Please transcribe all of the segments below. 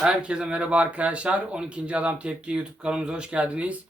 Herkese merhaba arkadaşlar. 12. Adam Tepki YouTube kanalımıza hoş geldiniz.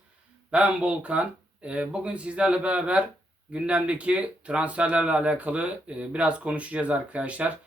Ben Volkan. Ee, Bugün sizlerle beraber gündemdeki transferlerle alakalı e, biraz konuşacağız arkadaşlar.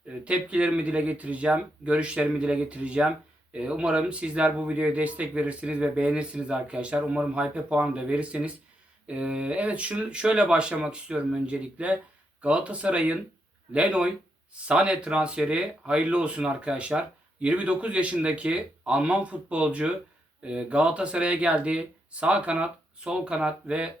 E, Tepkilerimi dile getireceğim. Görüşlerimi dile getireceğim. E, Umarım sizler bu videoya destek verirsiniz ve beğenirsiniz arkadaşlar. Umarım hype puanı da verirsiniz. Evet şunu şöyle başlamak istiyorum öncelikle. Galatasaray'ın Lenoy Sane transferi hayırlı olsun arkadaşlar. 29 yaşındaki Alman futbolcu e, Galatasaray'a geldi. Sağ kanat, sol kanat ve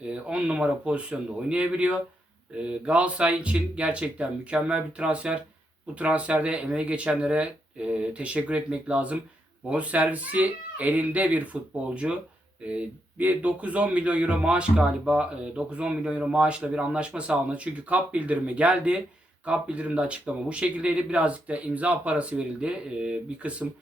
e, 10 numara pozisyonda oynayabiliyor. E, Galatasaray için gerçekten mükemmel bir transfer. Bu transferde emeği geçenlere e, teşekkür etmek lazım. Bonservisi elinde bir futbolcu. E, bir 9-10 milyon euro maaş galiba. E, 9-10 milyon euro maaşla bir anlaşma sağlandı. Çünkü kap bildirimi geldi. Kap bildirimde açıklama bu şekildeydi. Birazcık da imza parası verildi. Ee, bir kısım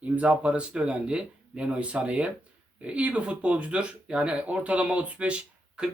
imza parası da ödendi Lenoy Sané'ye. Ee, iyi bir futbolcudur. Yani ortalama 35-40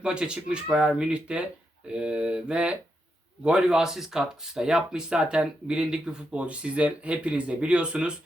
maça çıkmış Bayern Münih'te Ee, ve gol ve asist katkısı da yapmış. Zaten bilindik bir futbolcu. Sizler hepiniz de biliyorsunuz.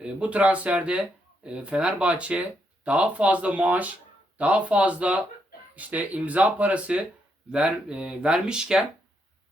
Ee, bu transferde e, Fenerbahçe daha fazla maaş, daha fazla işte imza parası ver, e, vermişken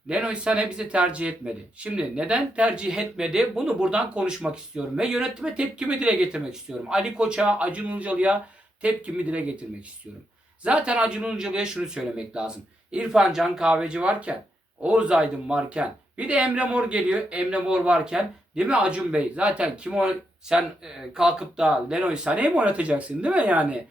Lenoy Sané bizi tercih etmedi. Şimdi neden tercih etmedi? Bunu buradan konuşmak istiyorum. Ve yönetime tepkimi dile getirmek istiyorum. Ali Koç'a, Acun Ilıcalı'ya tepkimi dile getirmek istiyorum. Zaten Acun Ilıcalı'ya şunu söylemek lazım. İrfan Can Kahveci varken, Oğuz Aydın varken, bir de Emre Mor geliyor. Emre Mor varken, değil mi Acun Bey? Zaten kim o sen e, kalkıp da Lenoy Sané'yi mi oynatacaksın değil mi yani?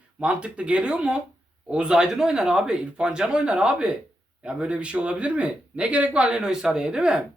Mantıklı geliyor mu? Oğuz Aydın oynar abi. İrfan Can oynar abi. Ya böyle bir şey olabilir mi? Ne gerek var Lenoy Sané'ye değil mi?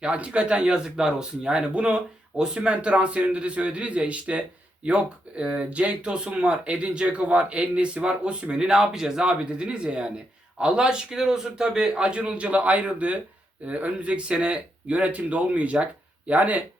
Ya hakikaten yazıklar olsun. Yani bunu Osimhen transferinde de söylediniz ya işte yok e, Cenk Tosun var, Edin Dzeko var, Ennesi var. Osimhen'i ne yapacağız abi dediniz ya yani. Allah'a şükürler olsun tabi Acun Ilıcalı ayrıldı. E, önümüzdeki sene yönetimde olmayacak. Yani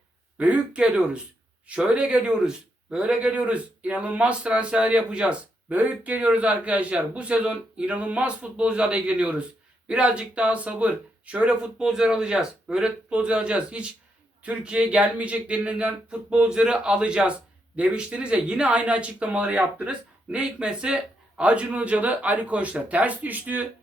büyük geliyoruz. Şöyle geliyoruz. Böyle geliyoruz. İnanılmaz transfer yapacağız. Büyük geliyoruz arkadaşlar. Bu sezon inanılmaz futbolcularla ilgileniyoruz. Birazcık daha sabır. Şöyle futbolcular alacağız. Böyle futbolcular alacağız. Hiç Türkiye'ye gelmeyecek denilen futbolcuları alacağız. Demiştiniz ya yine aynı açıklamaları yaptınız. Ne hikmetse Acun Ilıcalı Ali Koç'la ters düştü.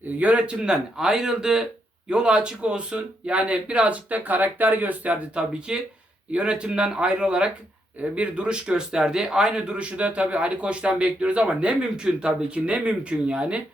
E, Yönetimden ayrıldı. Yolu açık olsun. Yani birazcık da karakter gösterdi tabii ki. Yönetimden ayrılarak bir duruş gösterdi. Aynı duruşu da tabii Ali Koç'tan bekliyoruz ama ne mümkün tabii ki ne mümkün yani.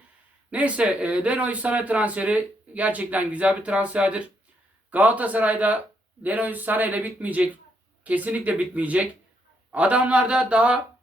Neyse e, Lenoy Sané transferi gerçekten güzel bir transferdir. Galatasaray'da Lenoy Sané ile bitmeyecek. Kesinlikle bitmeyecek. Adamlarda daha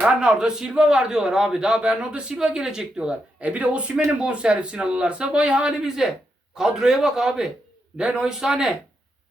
Bernardo Silva var diyorlar abi. Daha Bernardo Silva gelecek diyorlar. E bir de Osimhen'in bonservisini alırlarsa vay halimize. Kadroya bak abi. Lenoy Sané,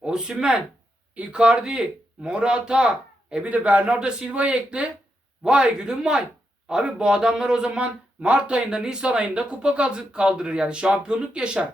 Osimhen, Icardi, Morata, e bir de Bernardo Silva'yı ekle. Vay gülüm vay. Abi bu adamlar o zaman Mart ayında, Nisan ayında kupa kaldırır yani. Şampiyonluk yaşar.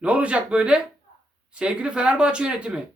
Ne olacak böyle? Sevgili Fenerbahçe yönetimi.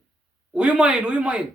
Uyumayın, uyumayın.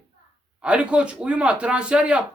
Ali Koç uyuma, transfer yap.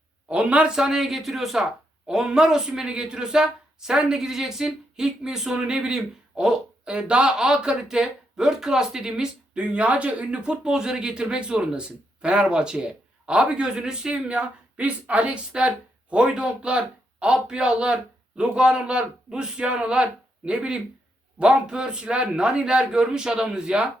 Onlar Sané'ye getiriyorsa, onlar Osimhen'i getiriyorsa sen de gideceksin Hikmi sonu ne bileyim o e, daha A kalite world class dediğimiz dünyaca ünlü futbolcuları getirmek zorundasın Fenerbahçe'ye. Abi gözünü seveyim ya. Biz Alex'ler, Hoydonk'lar, Apya'lar, Lugano'lar, Luciano'lar, ne bileyim Van Persie'ler, Nani'ler görmüş adamız ya.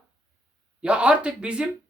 Ya artık bizim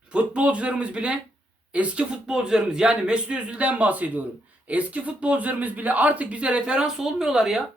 futbolcularımız bile eski futbolcularımız yani Mesut Özil'den bahsediyorum. Eski futbolcularımız bile artık bize referans olmuyorlar ya.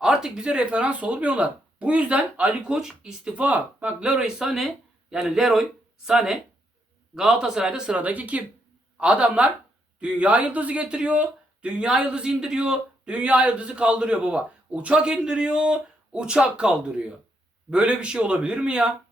Artık bize referans olmuyorlar. Bu yüzden Ali Koç istifa. Bak Leroy Sané yani Leroy Sané Galatasaray'da sıradaki kim? Adamlar dünya yıldızı getiriyor, dünya yıldızı indiriyor, dünya yıldızı kaldırıyor baba. Uçak indiriyor, uçak kaldırıyor. Böyle bir şey olabilir mi ya?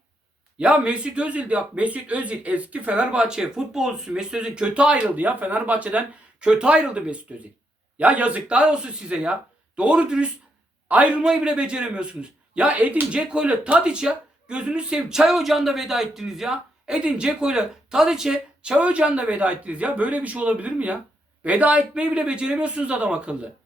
Ya Mesut Özil ya Mesut Özil eski Fenerbahçe futbolcusu Mesut Özil kötü ayrıldı ya Fenerbahçe'den kötü ayrıldı Mesut Özil. Ya yazıklar olsun size ya. Doğru dürüst ayrılmayı bile beceremiyorsunuz. Ya Edin Dzeko ile Tadic ya gözünü seveyim çay ocağında veda ettiniz ya. Edin Dzeko ile Tadic'e ocağında veda ettiniz ya. Böyle bir şey olabilir mi ya? Veda etmeyi bile beceremiyorsunuz adam akıllı.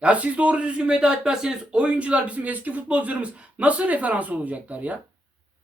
Ya siz doğru düzgün veda etmezseniz oyuncular bizim eski futbolcularımız nasıl referans olacaklar ya?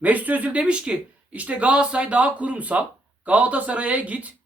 Mesut Özil demiş ki işte Galatasaray daha kurumsal, Galatasaray'a git.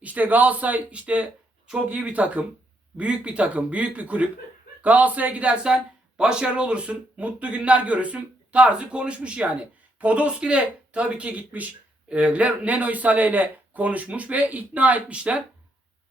İşte Galatasaray işte çok iyi bir takım. Büyük bir takım. Büyük bir kulüp. Galatasaray'a gidersen başarılı olursun. Mutlu günler görürsün. Tarzı konuşmuş yani. Podolski de tabii ki gitmiş. E, Le- Lenoy Sané ile konuşmuş ve ikna etmişler.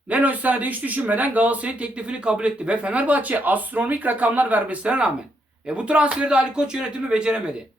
Lenoy Sané de hiç düşünmeden Galatasaray'ın teklifini kabul etti. Ve Fenerbahçe astronomik rakamlar vermesine rağmen e, bu transferi de Ali Koç yönetimi beceremedi.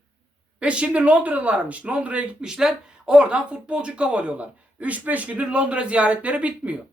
Ve şimdi Londra'dalarmış. Londra'ya gitmişler. Oradan futbolcu kovalıyorlar. 3-5 gündür Londra ziyaretleri bitmiyor.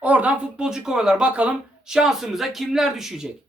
Oradan futbolcu kovalıyorlar. Bakalım şansımıza kimler düşecek?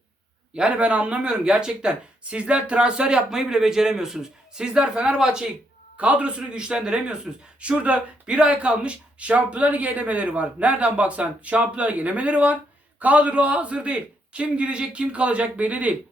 Yani ben anlamıyorum gerçekten. Sizler transfer yapmayı bile beceremiyorsunuz. Sizler Fenerbahçe'yi kadrosunu güçlendiremiyorsunuz. Şurada bir ay kalmış Şampiyonlar Ligi elemeleri var. Nereden baksan Şampiyonlar Ligi elemeleri var. Kadro hazır değil. Kim girecek kim kalacak belli değil.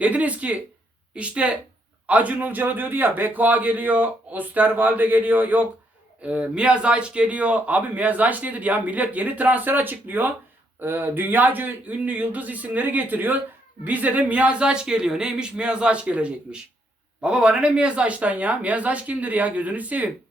Dediniz ki işte Acun Ilıcalı diyordu ya Beko geliyor, Osterwalde geliyor, yok e, Mia Zayç geliyor. Abi Mia Zayç nedir ya? Millet yeni transfer açıklıyor. E, dünyaca ünlü yıldız isimleri getiriyor. Bize de Mia Zayç geliyor. Neymiş? Mia Zayç gelecekmiş. Baba bana ne Mia Zayç'tan ya? Mia Zayç kimdir ya? Gözünü seveyim.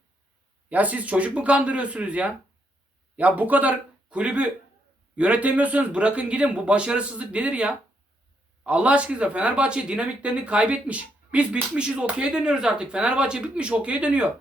Ya siz çocuk mu kandırıyorsunuz ya? Ya bu kadar kulübü yönetemiyorsunuz. Bırakın gidin. Bu başarısızlık nedir ya? Allah aşkına Fenerbahçe dinamiklerini kaybetmiş. Biz bitmişiz okey'e dönüyoruz artık. Fenerbahçe bitmiş okey'e dönüyor.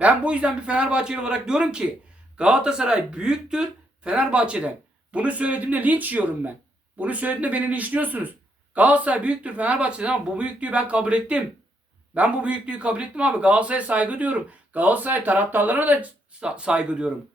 Ben bu yüzden bir Fenerbahçeli olarak diyorum ki Galatasaray büyüktür Fenerbahçe'den. Bunu söylediğimde linç yiyorum ben. Bunu söylediğimde beni linçliyorsunuz. Galatasaray büyüktür Fenerbahçe'den ama bu büyüklüğü ben kabul ettim. Ben bu büyüklüğü kabul ettim abi. Galatasaray'a saygı diyorum. Galatasaray taraftarlarına da sa- saygı diyorum.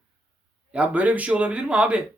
Ya böyle bir şey olabilir mi abi?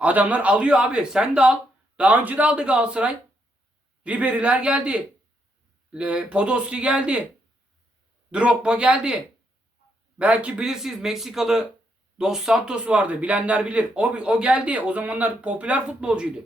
Adamlar alıyor abi. Sen de al. Daha önce de aldı Galatasaray. Ribery'ler geldi. Podolski geldi. Drogba geldi. Belki bilirsiniz Meksikalı Dos Santos vardı. Bilenler bilir. O, o geldi. O zamanlar popüler futbolcuydu.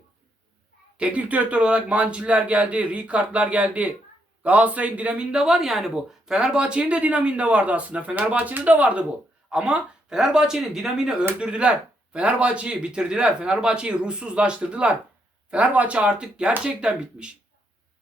Teknik direktör olarak Manciller geldi. Ricard'lar geldi. Galatasaray'ın dinaminde var yani bu. Fenerbahçe'nin de dinaminde vardı aslında. Fenerbahçe'de de vardı bu. Ama Fenerbahçe'nin dinamini öldürdüler. Fenerbahçe'yi bitirdiler. Fenerbahçe'yi ruhsuzlaştırdılar. Fenerbahçe artık gerçekten bitmiş.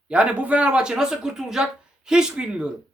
Yani bu Fenerbahçe nasıl kurtulacak hiç bilmiyorum.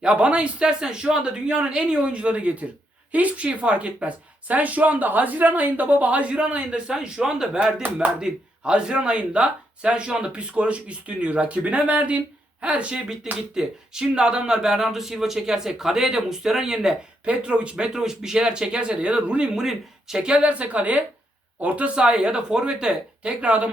Ya bana istersen şu anda dünyanın en iyi oyuncularını getir. Hiçbir şey fark etmez. Sen şu anda Haziran ayında baba Haziran ayında sen şu anda verdin verdin. Haziran ayında sen şu anda psikolojik üstünlüğü rakibine verdin. Her şey bitti gitti. Şimdi adamlar Bernardo Silva çekerse kaleye de Muslera'nın yerine Petrovic, Metrovic bir şeyler çekerse de ya da Runin, Munin çekerlerse kaleye orta sahaya ya da forvete tekrar adam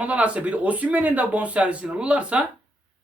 alırlarsa bir de Osimhen'in de bonservisini alırlarsa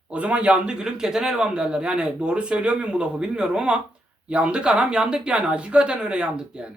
o zaman yandı gülüm keten elvam derler. Yani doğru söylüyor muyum bu lafı bilmiyorum ama yandık anam yandık yani. Hakikaten öyle yandık yani.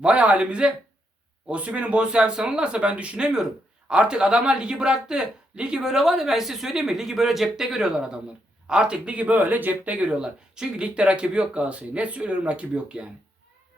Vay halimize. Osimhen'in bonservis alırlarsa ben düşünemiyorum. Artık adamlar ligi bıraktı. Ligi böyle var ya ben size söyleyeyim mi? Ligi böyle cepte görüyorlar adamlar. Artık ligi böyle cepte görüyorlar. Çünkü ligde rakibi yok Galatasaray'ın. Net söylüyorum rakibi yok yani.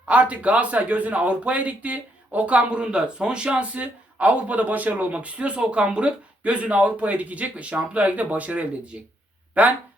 Artık Galatasaray gözünü Avrupa'ya dikti. Okan Buruk'un da son şansı. Avrupa'da başarılı olmak istiyorsa Okan Buruk gözünü Avrupa'ya dikecek ve Şampiyonlar Ligi'de başarı elde edecek. Ben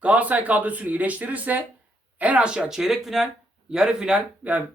Galatasaray kadrosunu iyileştirirse en aşağı çeyrek final, yarı final yani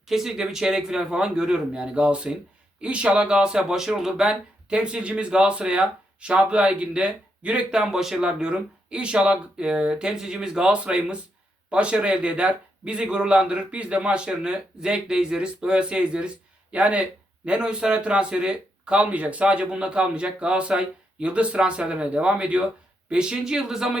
kesinlikle bir çeyrek final falan görüyorum yani Galatasaray'ın. İnşallah Galatasaray başarılı olur. Ben temsilcimiz Galatasaray'a Şampiyonlar Ligi'nde yürekten başarılar diliyorum. İnşallah e, temsilcimiz Galatasaray'ımız başarı elde eder. Bizi gururlandırır. Biz de maçlarını zevkle izleriz. Doyasıya izleriz. Yani Lenoy Saray transferi kalmayacak. Sadece bununla kalmayacak. Galatasaray yıldız transferlerine devam ediyor. Beşinci yıldıza mı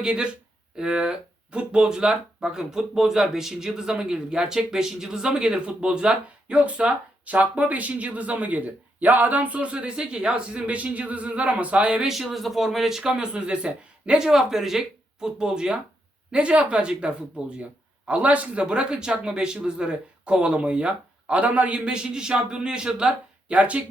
gelir e, futbolcular? Bakın futbolcular beşinci yıldıza mı gelir? Gerçek beşinci yıldıza mı gelir futbolcular? Yoksa çakma beşinci yıldıza mı gelir? Ya adam sorsa dese ki ya sizin beşinci yıldızınız var ama sahaya beş yıldızlı formayla çıkamıyorsunuz dese ne cevap verecek futbolcuya? Ne cevap verecekler futbolcuya? Allah aşkına bırakın çakma 5 yıldızları kovalamayı ya. Adamlar 25. şampiyonluğu yaşadılar. Gerçek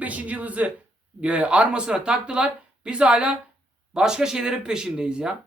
5. yıldızı e, armasına taktılar. Biz hala başka şeylerin peşindeyiz ya.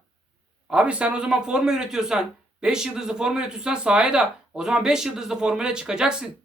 Abi sen o zaman forma üretiyorsan 5 yıldızlı forma üretiyorsan sahaya da o zaman 5 yıldızlı formayla çıkacaksın.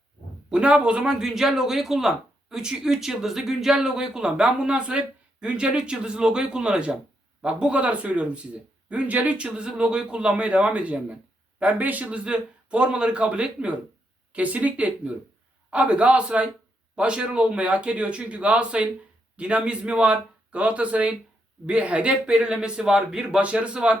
Bu ne abi o zaman güncel logoyu kullan. 3 3 yıldızlı güncel logoyu kullan. Ben bundan sonra hep güncel 3 yıldızlı logoyu kullanacağım. Bak bu kadar söylüyorum size. Güncel 3 yıldızlı logoyu kullanmaya devam edeceğim ben. Ben 5 yıldızlı formaları kabul etmiyorum. Kesinlikle etmiyorum. Abi Galatasaray başarılı olmayı hak ediyor. Çünkü Galatasaray'ın dinamizmi var. Galatasaray'ın bir hedef belirlemesi var. Bir başarısı var.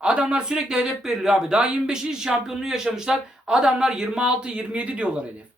Adamlar sürekli hedef belirliyor abi. Daha 25. şampiyonluğu yaşamışlar. Adamlar 26-27 diyorlar hedef.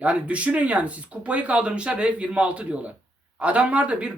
Yani düşünün yani siz kupayı kaldırmışlar hedef 26 diyorlar. Adamlarda bir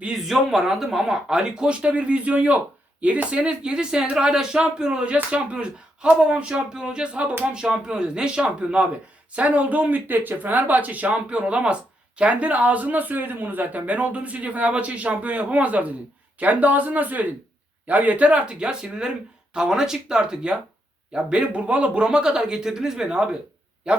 vizyon var anladın mı? Ama Ali Koç'ta bir vizyon yok. 7 sene 7 senedir hala şampiyon olacağız, şampiyon olacağız. Ha babam şampiyon olacağız, ha babam şampiyon olacağız. Ne şampiyon abi? Sen olduğun müddetçe Fenerbahçe şampiyon olamaz. Kendin ağzınla söyledin bunu zaten. Ben olduğum sürece Fenerbahçe'yi şampiyon yapamazlar dedin. Kendi ağzınla söyledin. Ya yeter artık ya. Sinirlerim tavana çıktı artık ya. Ya beni valla burama kadar getirdiniz beni abi. Ya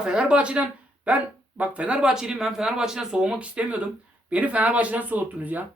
Fenerbahçe'den ben bak Fenerbahçeliyim ben Fenerbahçe'den soğumak istemiyordum. Beni Fenerbahçe'den soğuttunuz ya.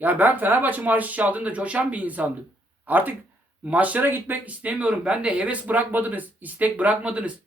Ya ben Fenerbahçe marşı çaldığında coşan bir insandım. Artık maçlara gitmek istemiyorum. Ben de heves bırakmadınız. istek bırakmadınız.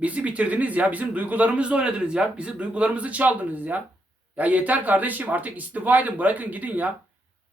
Bizi bitirdiniz ya. Bizim duygularımızla oynadınız ya. Bizi duygularımızı çaldınız ya. Ya yeter kardeşim artık istifa edin. Bırakın gidin ya.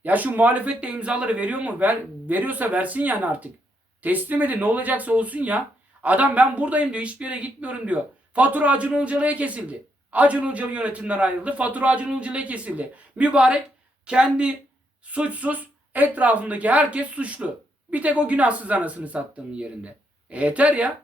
Ya şu muhalefet imzaları veriyor mu? Ver, veriyorsa versin yani artık. Teslim edin ne olacaksa olsun ya. Adam ben buradayım diyor. Hiçbir yere gitmiyorum diyor. Fatura Acun Ilıcalı'ya kesildi. Acun Ilıcalı yönetimden ayrıldı. Fatura Acun Ilıcalı'ya kesildi. Mübarek kendi suçsuz etrafındaki herkes suçlu. Bir tek o günahsız anasını sattığım yerinde. E yeter ya.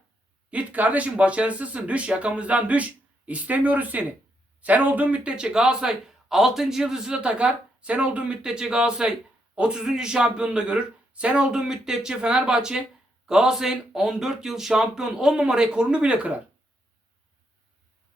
Git kardeşim başarısızsın. Düş yakamızdan düş. İstemiyoruz seni. Sen olduğun müddetçe Galatasaray 6. yıldızı da takar. Sen olduğun müddetçe Galatasaray 30. şampiyonu da görür. Sen olduğun müddetçe Fenerbahçe Galatasaray'ın 14 yıl şampiyon olmama rekorunu bile kırar.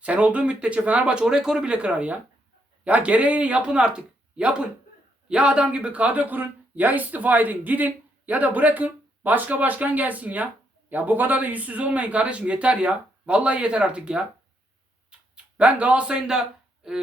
Sen olduğun müddetçe Fenerbahçe o rekoru bile kırar ya. Ya gereğini yapın artık. Yapın. Ya adam gibi kadro kurun. Ya istifa edin. Gidin. Ya da bırakın. Başka başkan gelsin ya. Ya bu kadar da yüzsüz olmayın kardeşim. Yeter ya. Vallahi yeter artık ya. Ben Galatasaray'ın da e,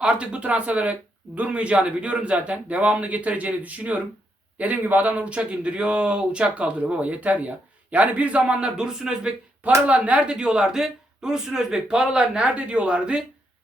artık bu transferlere durmayacağını biliyorum zaten. Devamını getireceğini düşünüyorum. Dediğim gibi adamlar uçak indiriyor, uçak kaldırıyor. Baba yeter ya. Yani bir zamanlar Dursun Özbek paralar nerede diyorlardı. Dursun Özbek paralar nerede diyorlardı.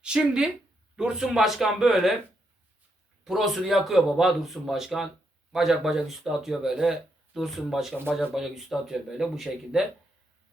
Şimdi Dursun Başkan böyle prosunu yakıyor baba Dursun Başkan. Bacak bacak üstü atıyor böyle. Dursun Başkan bacak bacak üstü atıyor böyle bu şekilde.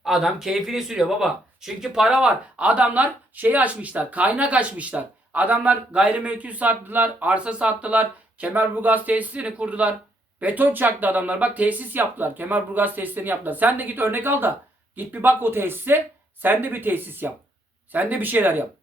Adam keyfini sürüyor baba. Çünkü para var. Adamlar şeyi açmışlar. Kaynak açmışlar. Adamlar gayrimenkul sattılar. Arsa sattılar. Kemerburgaz tesisini kurdular. Beton çaktı adamlar. Bak tesis yaptılar. Kemerburgaz tesislerini yaptılar. Sen de git örnek al da. Git bir bak o tesise. Sen de bir tesis yap. Sen de bir şeyler yap.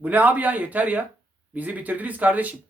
Bu ne abi ya? Yeter ya. Bizi bitirdiniz kardeşim.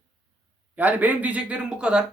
Yani benim diyeceklerim bu kadar.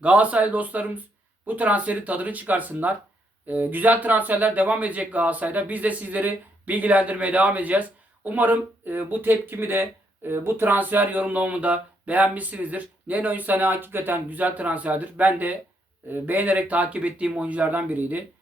Galatasaray dostlarımız bu transferin tadını çıkarsınlar. Ee, güzel transferler devam edecek Galatasaray'da. Biz de sizleri bilgilendirmeye devam edeceğiz. Umarım e, bu tepkimi de e, bu transfer yorumlamamı da beğenmişsinizdir. Neno İnsanı hakikaten güzel transferdir. Ben de e, beğenerek takip ettiğim oyunculardan biriydi.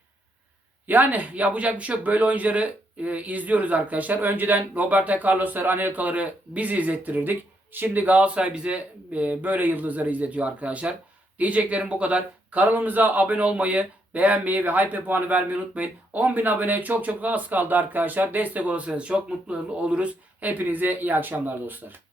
Yani yapacak bir şey yok. Böyle oyuncuları e, izliyoruz arkadaşlar. Önceden Roberto Carlos'ları, Anelka'ları biz izlettirirdik. Şimdi Galatasaray bize e, böyle yıldızları izletiyor arkadaşlar. Diyeceklerim bu kadar. Kanalımıza abone olmayı, beğenmeyi ve hype puanı vermeyi unutmayın. 10.000 aboneye çok çok az kaldı arkadaşlar. Destek olursanız çok mutlu oluruz. Hepinize iyi akşamlar dostlar.